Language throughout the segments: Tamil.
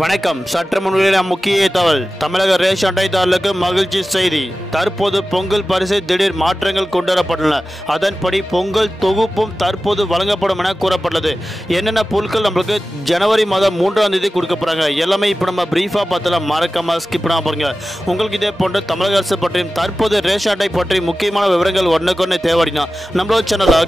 வணக்கம். சற்று முன்னிலை முக்கிய தகவல். தமிழக ரேஷன் அட்டைதாரர்களுக்கு மகிழ்ச்சி செய்தி. தற்போது பொங்கல் பரிசு திடீர் மாற்றங்கள் கொண்டுவரப்பட்டுள்ளன. அதன்படி பொங்கல் தொகுப்பும் தற்போது வழங்கப்படும் என கூறப்பட்டுள்ளது. என்னென்ன பொருட்கள் நம்மளுக்கு ஜனவரி மாதம் மூன்றாம் தேதி கொடுக்க போகிறாங்க எல்லாமே இப்போ நம்ம பிரீஃபாக பார்த்தலாம் மறக்காம ஸ்கிப் பண்ணாம பாருங்க உங்களுக்கு இதே போன்ற தமிழக அரசு பற்றியும் தற்போது ரேஷன் அட்டை பற்றி முக்கியமான விவரங்கள் ஒன்றுக்கொன்னே தேவைடினா நம்மளோட சேனல்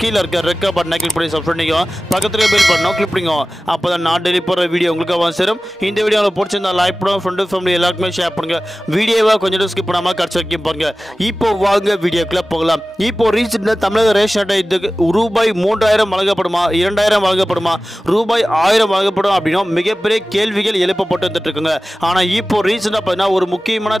கீழே இருக்க ரெக்க பட்டனை கிளிக் பண்ணி சப்ஸ்கிரைப் பண்ணிக்கோ பக்கத்தில் பில் பண்ணோம் கிளிக் பண்ணிக்கோ அப்போ தான் நான் டெலிவரி போகிற வீடியோ உங்களுக்கு அவன் சேரும் இந்த வீடியோ உங்களுக்கு பிடிச்சிருந்தா லைக் பண்ணுங்க ஃப்ரெண்டு ஃபேமிலி எல்லாருக்குமே ஷேர் பண்ணுங்க. வீடியோவை கொஞ்சம் ஸ்கிப் பண்ணாமல் கடைசி வரைக்கும் பாருங்க. இப்போ வாங்க வீடியோக்குள்ள போகலாம். இப்போ ரீசெண்டாக தமிழக ரேஷன் அட்டை இதுக்கு ரூபாய் மூன்றாயிரம் வழங்கப்படுமா? இரண்டாயிரம் வழங்கப்படுமா? ரூபாய் ஆயிரம் வழங்கப்படும் அப்படின்னா மிகப்பெரிய கேள்விகள் எழுப்பப்பட்டு வந்துட்டு இருக்குங்க. ஆனால் இப்போ ரீசெண்டாக பார்த்தீங்கன்னா ஒரு முக்கியமான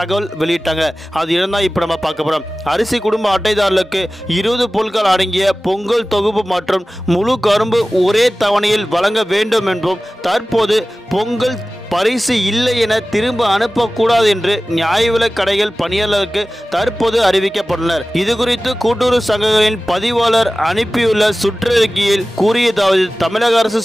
தகவல் வெளியிட்டாங்க. அது இருந்தால் இப்போ நம்ம பார்க்க போகிறோம் அரிசி குடும்ப அட்டைதாரர்களுக்கு இருபது பொருட்கள் அடங்கிய பொங்கல் தொகுப்பு மற்றும் முழு கரும்பு ஒரே தவணையில் வழங்க வேண்டும் என்றும் தற்போது பொங்கல் பரிசு இல்லை என திரும்ப அனுப்பக்கூடாது என்று நியாய விலைக் கடைகள் பணியாளருக்கு தற்போது அறிவிக்கப்பட்டுள்ளனர். இது குறித்து கூட்டுறவு சங்கங்களின் பதிவாளர் அனுப்பியுள்ள சுற்றறிக்கையில் கூறியதாவது தமிழக அரசு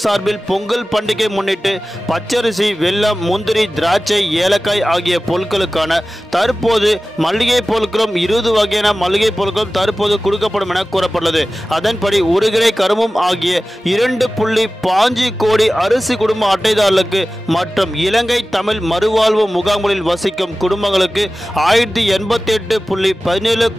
சார்பில் பொங்கல் பண்டிகை முன்னிட்டு பச்சரிசி வெல்லம் முந்திரி திராட்சை ஏலக்காய் ஆகிய பொருட்களுக்கான தற்போது மளிகை பொருட்களும் இருபது வகையான மளிகை பொருட்களும் தற்போது கொடுக்கப்படும் என கூறப்பட்டுள்ளது. அதன்படி ஒரு கிரை கரும்பும் ஆகிய இரண்டு புள்ளி பாஞ்சு கோடி அரிசி குடும்ப அட்டைதாரர்களுக்கு மற்றும் இலங்கை தமிழ் மறுவாழ்வு முகாம்களில் வசிக்கும் குடும்பங்களுக்கு ஆயிரத்தி எண்பத்தி எட்டு புள்ளி பதினேழு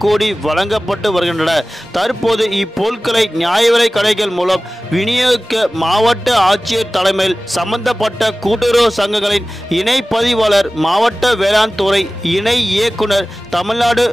கோடி வழங்கப்பட்டு வருகின்றன. தற்போது இப்பொருட்களை நியாய விலை கடைகள் மூலம் விநியோகிக்க மாவட்ட ஆட்சியர் தலைமையில் சம்பந்தப்பட்ட கூட்டுறவு சங்கங்களின் இணை பதிவாளர் மாவட்ட வேளாண் துறை இணை இயக்குனர் தமிழ்நாடு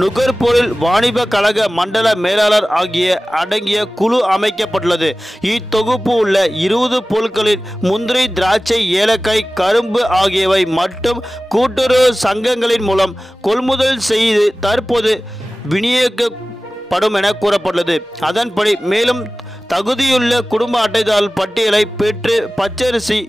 நுகர்பொருள் வாணிப கழக மண்டல மேலாளர் ஆகிய அடங்கிய குழு அமைக்கப்பட்டுள்ளது. இத்தொகுப்பு உள்ள இருபது பொருட்களில் முந்திரி திராட்சை ஏலக்காய் கரும்பு ஆகியவை மட்டும் கூட்டுறவு சங்கங்களின் மூலம் கொள்முதல் செய்து தற்போது விநியோகிக்கப்படும் என கூறப்பட்டுள்ளது. அதன்படி மேலும் தகுதியுள்ள குடும்ப அட்டைதாரர் பட்டியலை பெற்று பச்சரிசி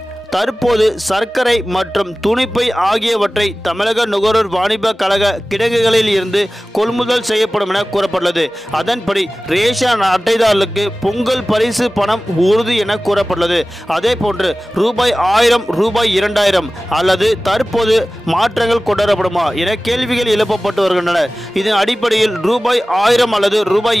தற்போது சர்க்கரை மற்றும் துணிப்பை ஆகியவற்றை தமிழக நுகர்வோர் வாணிப கழக கிடங்குகளில் இருந்து கொள்முதல் செய்யப்படும் என கூறப்பட்டுள்ளது. அதன்படி ரேஷன் அட்டைதாரர்களுக்கு பொங்கல் பரிசு பணம் உறுதி என கூறப்பட்டுள்ளது. அதே போன்று ரூபாய் ஆயிரம் ரூபாய் இரண்டாயிரம் அல்லது தற்போது மாற்றங்கள் கொண்டுவரப்படுமா என கேள்விகள் எழுப்பப்பட்டு வருகின்றன. இதன் அடிப்படையில் ரூபாய் ஆயிரம் அல்லது ரூபாய்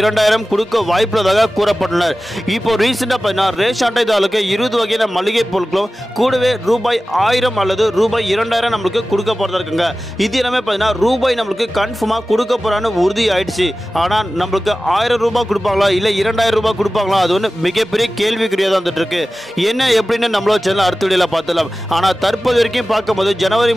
இரண்டாயிரம் கொடுக்க வாய்ப்புள்ளதாக கூறப்பட்டுள்ளனர். இப்போ ரீசெண்டாக பார்த்தீங்கன்னா ரேஷன் அட்டைதாரர்களுக்கு இருபது வகையான மளிகை பொருட்களும் கூடவே ரூபாய் ஆயிரம் அல்லது ரூபாய் இரண்டாயிரம் நம்மளுக்கு கொடுக்க போகிறதா இருக்குங்க. இது எல்லாமே பார்த்தீங்கன்னா ரூபாய் நம்மளுக்கு கன்ஃபார்மாக கொடுக்க போகிறான்னு உறுதி ஆயிடுச்சு. ஆனால் நம்மளுக்கு ஆயிரம் ரூபாய் கொடுப்பாங்களா? இல்லை இரண்டாயிரம் ரூபாய் கொடுப்பாங்களா? அது ஒன்று மிகப்பெரிய கேள்விக்குறியாக தான் வந்துட்டு இருக்கு என்ன எப்படின்னு நம்மளோட சேனல் அடுத்த வீடியோவில் பார்த்துலாம் ஆனால் தற்போது வரைக்கும் பார்க்கும்போது ஜனவரி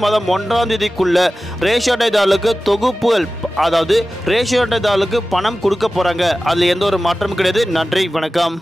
மாதம் ஒன்றாம் தேதிக்குள்ள ரேஷன் அட்டைதாரர்களுக்கு தொகுப்புகள் அதாவது ரேஷன் அட்டைதாரர்களுக்கு பணம் கொடுக்க போகிறாங்க அதில் எந்த ஒரு மாற்றமும் கிடையாது. நன்றி வணக்கம்.